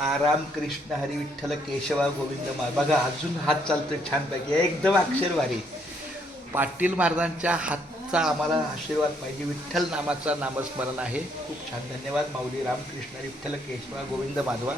आराम कृष्ण हरी विठ्ठल केशवा गोविंद मा बघा अजून हात चालतोय छानपैकी. एकदम अक्षर भारी पाटील महाराजांच्या हातचा आम्हाला आशीर्वाद पाहिजे. विठ्ठल नामाचा नामस्मरण आहे. खूप छान. धन्यवाद. माऊली रामकृष्ण हरी विठ्ठल केशवा गोविंद माधवा.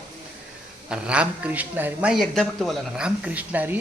रामकृष्ण हरी माई एकदा फक्त बोला ना. रामकृष्ण हरी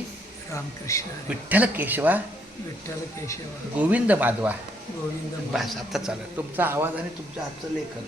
रामकृष्ण. विठ्ठल केशवा विठ्ठल केशव गोविंद माधवा. गोविंद बस आता चालेल. तुमचा आवाज आणि तुमचं आजचं लेखन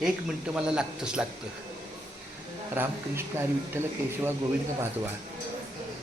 एक मिनटं मला लागतंच लागतं. रामकृष्ण हरी विठ्ठल केशवा गोविंद माधवा.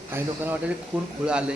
काही लोकांना वाटायचे खून खुळं आले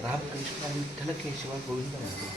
रामकृष्ण हरी विठ्ठल केशवा गोविंद माधवा.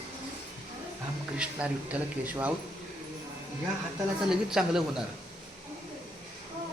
रामकृष्ण हरी विठ्ठल केशवा या हाताला तर लगेच चांगलं होणार.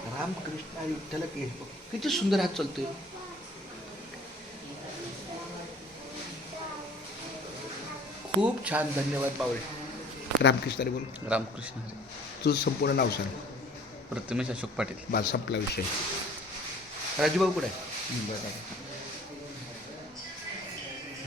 रामकृष्ण हरी विठ्ठल केशवा किती सुंदर हात चालतोय. खूप छान. धन्यवाद बावळे. रामकृष्ण बोल. रामकृष्ण. तुझं संपूर्ण नाव सांग. प्रथमेश अशोक पाटील. बा संपला विषय. राजूभाऊ कुठे? आहे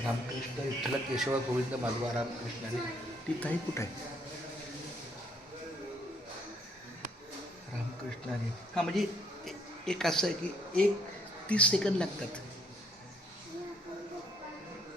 रामकृष्ण विठ्ठल केशव गोविंद माधवा रामकृष्ण आणि ती ताई कुठं आहे? रामकृष्ण आणि हां म्हणजे एक असं आहे की एक तीस सेकंद लागतात.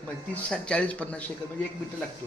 मग तीस सात चाळीस पन्नास सेकंद म्हणजे एक मिनटं लागतो.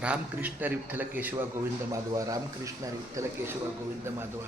रामकृष्ण विठ्ठल केशवा गोविंद माधवा रामकृष्ण हरी विठ्ठल केशवा गोविंद माधवा.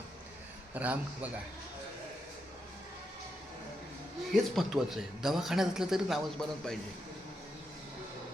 राम बघा. हेच महत्त्वाचं आहे. दवाखान्यात असलं तरी नामस्मरण पाहिजे.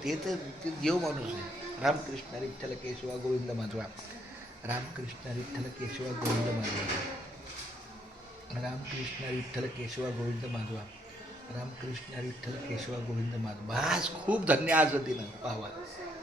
ते तर ते देव माणूस आहे. रामकृष्ण विठ्ठल केशवा गोविंद माधवा. रामकृष्ण विठ्ठल केशवा गोविंद माधवा. रामकृष्ण विठ्ठल केशवा गोविंद माधवा. रामकृष्ण विठ्ठल केशवा गोविंद माधवा. आज खूप धन्य आज होती ना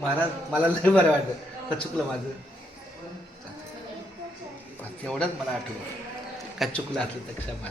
महाराज मला लय बरं वाटलं. का चुकलं माझं? तेवढंच मला आठवलं. का चुकलं असलं तर क्षमा